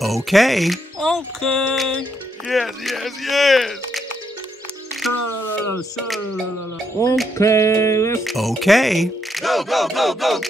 Okay. Okay. Yes, yes, yes. Okay, let's Okay. Go, go, go, go.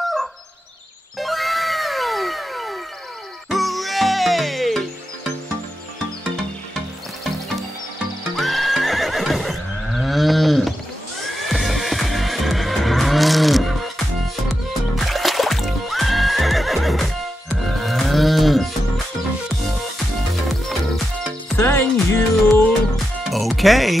Okay.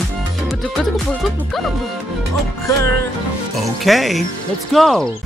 Okay. Okay. Let's go.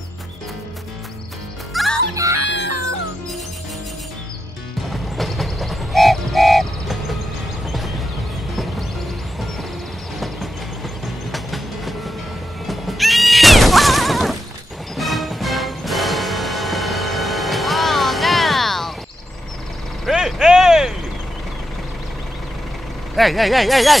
Hey, hey, hey, hey, hey!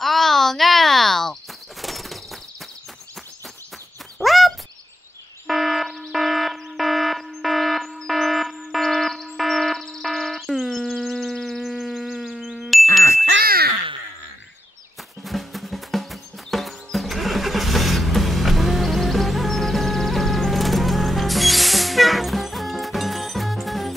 Oh no!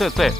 对对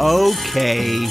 Okay.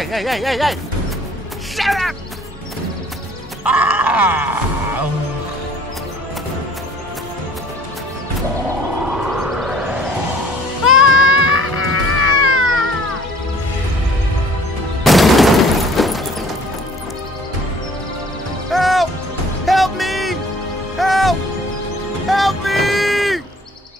Hey, hey, hey, hey, hey! Shut up! Ah!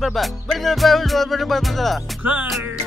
ber ber ber ber ber ber ber ber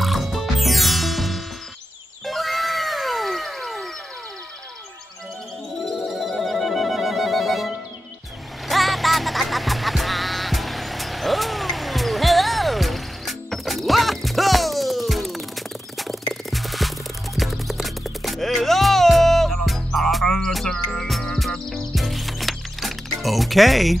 Okay.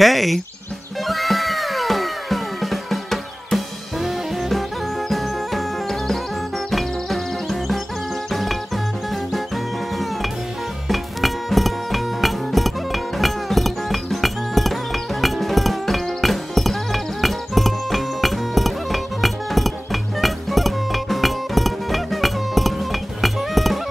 Okay.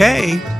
Okay.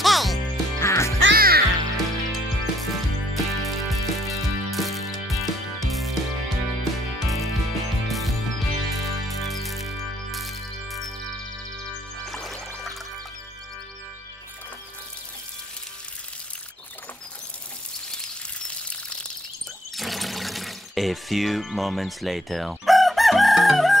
few moments later.